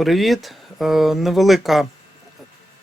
привіт. Е, Невелика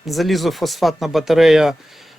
залізофосфатна батарея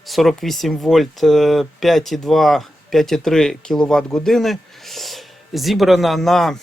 48 вольт е, 5,2 5,3 кВт години. Зібрана на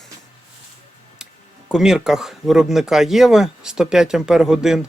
комірках виробника Єви 105 Ампер годин.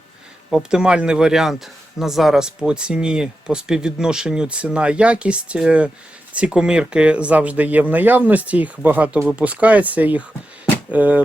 Оптимальний варіант на зараз по ціні, по співвідношенню ціна-якість. Е, Ці комірки завжди є в наявності, їх багато випускається, їх е,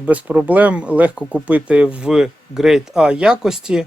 без проблем легко купити в Grade А якості, е,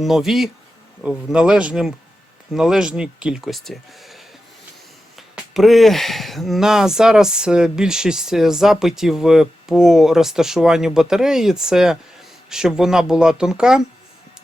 нові в належним, належній кількості. При, на зараз е, більшість е, запитів е, по розташуванню батареї це щоб вона була тонка,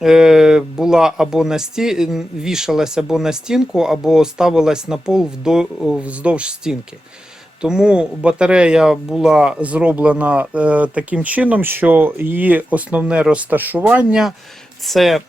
е, була або на сті... вішалась або на стінку, або ставилась на пол вздовж стінки. Тому батарея була зроблена е, таким чином, що її основне розташування це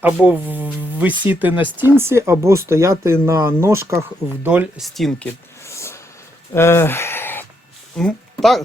або висіти на стінці, або стояти на ножках вдоль стінки. Е,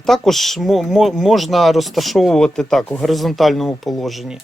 також мо- мо- можна розташовувати так у горизонтальному положенні.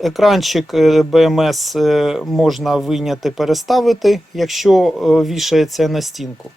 Екранчик BMS е, можна вийняти, переставити, якщо вішається на стінку.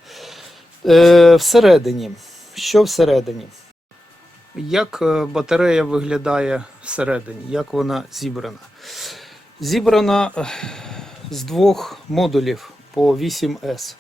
Е, Всередині. Що всередині? Як е, батарея виглядає всередині? Як вона зібрана? Зібрана е, з двох модулів по 8С.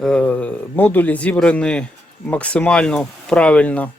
Е, Модулі зібрані максимально правильно,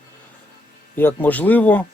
як можливо.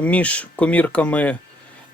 Між комірками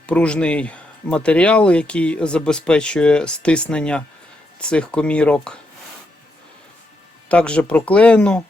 пружний матеріал, який забезпечує стиснення цих комірок. Також проклеєно.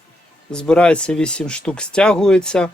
Збирається 8 штук, стягується,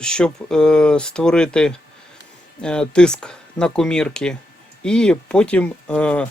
щоб е, створити е, тиск на комірки. І потім е,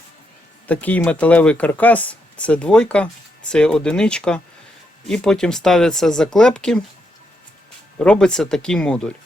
такий металевий каркас, це двойка, це одиничка. І потім ставляться заклепки, робиться такий модуль. Е,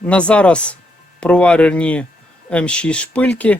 на зараз проварені М6 шпильки,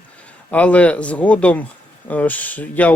але згодом е, я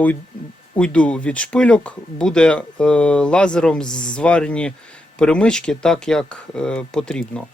уйду від шпильок, буде е, лазером зварені перемички так, як е, потрібно.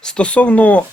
Стосовно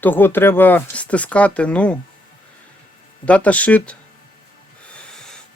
того, треба стискати, ну, даташит,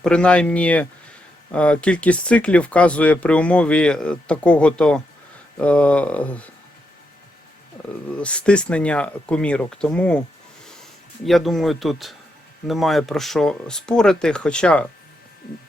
принаймні, кількість циклів вказує при умові такого-то стиснення комірок. Тому я думаю, тут немає про що спорити. Хоча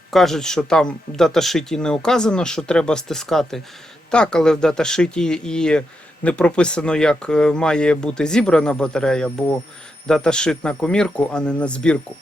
кажуть, що там в даташиті не указано, що треба стискати. Так, але в даташиті і не прописано, як е, має бути зібрана батарея, бо даташит на комірку, а не на збірку.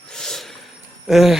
Е,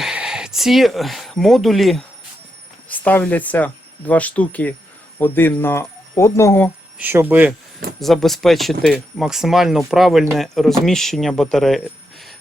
Ці модулі ставляться два штуки один на одного, щоб забезпечити максимально правильне розміщення батареї,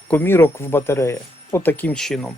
комірок в батареї. Отаким чином.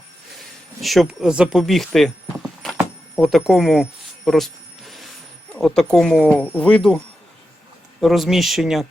Щоб запобігти отакому, роз, отакому виду розміщення,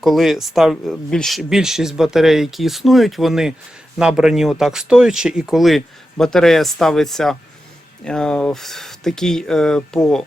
коли став, більш, більшість батарей, які існують, вони набрані отак стоячи, і коли батарея ставиться е, в такій е, по,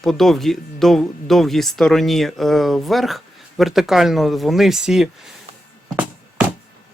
по довгій, дов, довгій стороні е, вверх вертикально, вони всі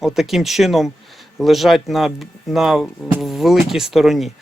отаким чином лежать на, на великій стороні.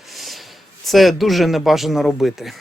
Це дуже небажано робити.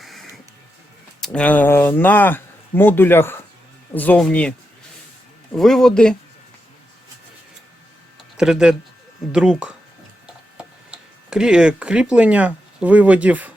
Е, на модулях зовні виводи, 3D-друк, е, кріплення виводів,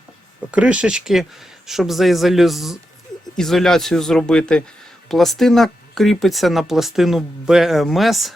кришечки, щоб за ізоляцію зробити. Пластина кріпиться на пластину BMS.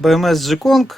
BMS G-Kong.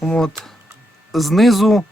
От. Знизу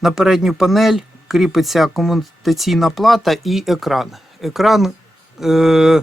на передню панель кріпиться комутаційна плата і екран. Екран е,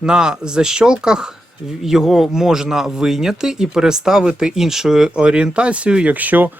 на защолках його можна вийняти і переставити іншою орієнтацією, якщо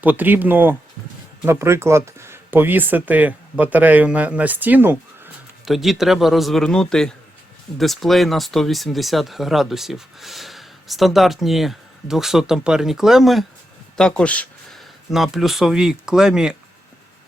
потрібно, наприклад, повісити батарею на, на стіну, тоді треба розвернути дисплей на 180 градусів. Стандартні 200 амперні клеми. Також на плюсовій клемі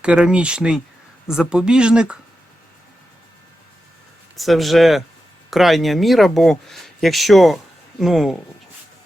керамічний запобіжник. Це вже крайня міра, бо якщо ну,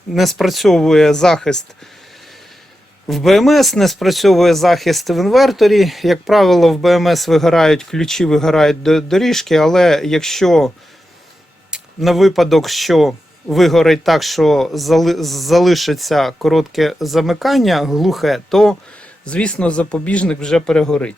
не спрацьовує захист в БМС, не спрацьовує захист в інверторі. Як правило, в БМС вигорають ключі, вигорають до- доріжки, але якщо на випадок, що вигорить так, що залишиться коротке замикання, глухе, то, звісно, запобіжник вже перегорить.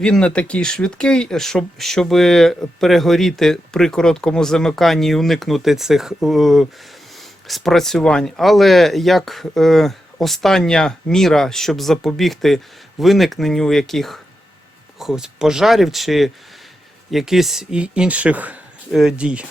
Він не такий швидкий, щоб, щоб перегоріти при короткому замиканні і уникнути цих е, спрацювань. Але як е, остання міра, щоб запобігти виникненню яких хоч пожарів чи якихось інших е, дій.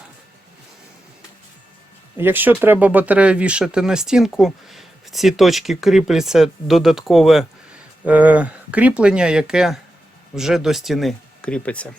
Якщо треба батарею вішати на стінку, в ці точки кріпляться додаткове е, кріплення, яке вже до стіни кріпиться.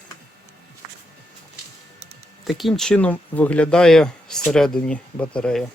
Таким чином виглядає всередині батарея.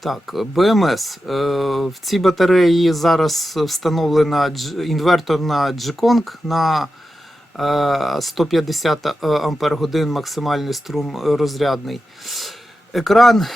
Так, БМС. Е, В цій батареї зараз встановлена інверторна G-Kong на 150 Ампер годин максимальний струм е, розрядний. Екран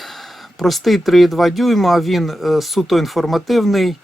простий 3,2 дюйма, він е, суто інформативний.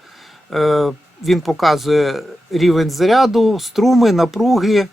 Е, Він показує рівень заряду, струми, напруги,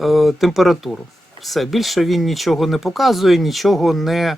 е, температуру. Все, більше він нічого не показує, нічого не,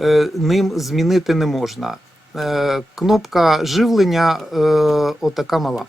е, ним змінити не можна. Е, Кнопка живлення е, отака мала.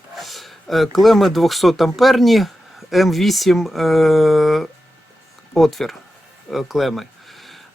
Е, Клеми 200 амперні, М8 е, отвір е, клеми.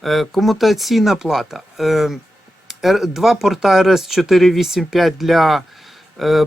Е, Комутаційна плата. Е, Два порта RS485 для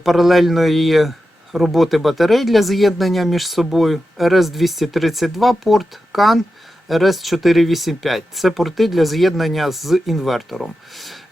паралельної роботи батарей для з'єднання між собою. RS232 порт, CAN, RS485. Це порти для з'єднання з інвертором.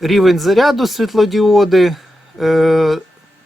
Рівень заряду світлодіоди.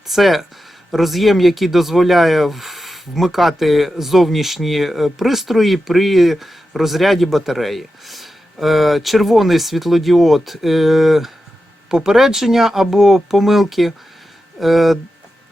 Це роз'єм, який дозволяє в- вмикати зовнішні е, пристрої при розряді батареї. Е, Червоний світлодіод е, попередження або помилки.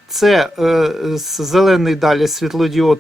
Це зелений далі світлодіод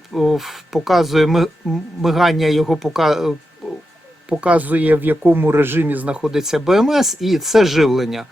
показує мигання його показує, в якому режимі знаходиться БМС, і це живлення.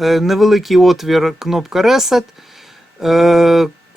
Невеликий отвір, кнопка Reset,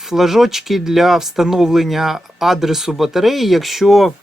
флажочки для встановлення адресу батареї, якщо,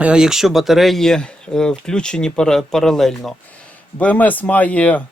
е, якщо батареї е, включені паралельно. БМС має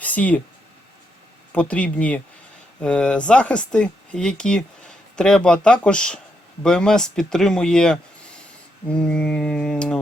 всі потрібні е, захисти, які треба. Також БМС підтримує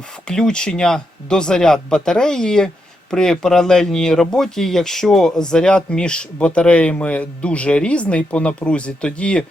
включення до заряд батареї при паралельній роботі. Якщо заряд між батареями дуже різний по напрузі, тоді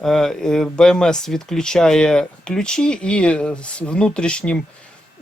е, е, БМС відключає ключі і з внутрішнім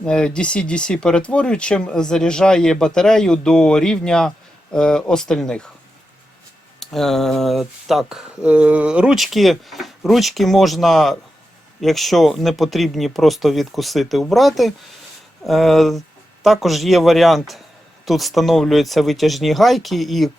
е, DC-DC перетворюючим заряджає батарею до рівня остальних. Так, ручки, ручки можна, якщо не потрібні, просто відкусити, убрати. Також є варіант, тут встановлюються витяжні гайки і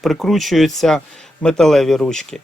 прикручуються металеві ручки.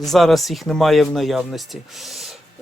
Зараз їх немає в наявності.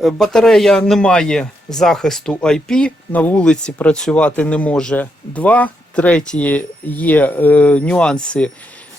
Е, Батарея не має захисту IP, на вулиці працювати не може. Два. Треті є е, нюанси.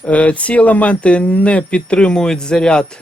Е, ці елементи не підтримують заряд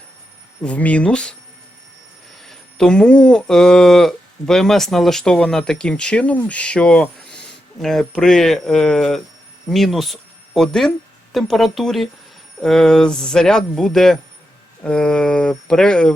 в мінус. Тому е, БМС налаштована таким чином, що при е, мінус 1 температурі е, заряд буде е, е,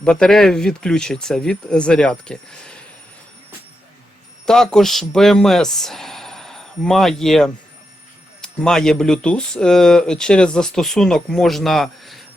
батарея відключиться від зарядки. Також БМС має, має Bluetooth. Е, Через застосунок можна,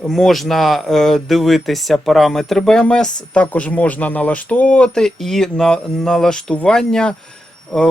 можна е, дивитися параметри БМС, також можна налаштовувати і на налаштування е,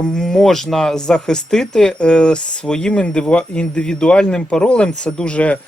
можна захистити е, своїм індивідуальним паролем. Це дуже,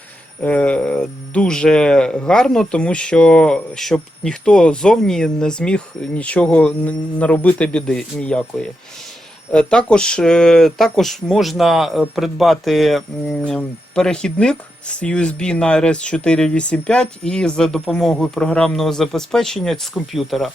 е, дуже гарно, тому що щоб ніхто зовні не зміг нічого наробити біди ніякої. Е, Також, е, також можна е, придбати перехідник з USB на RS485 і за допомогою програмного забезпечення з комп'ютера.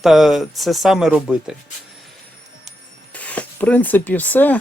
Та це саме робити. Принципі, все.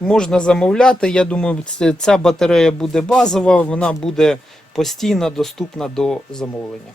Можна замовляти. Я думаю, ця батарея буде базова, вона буде постійно доступна до замовлення.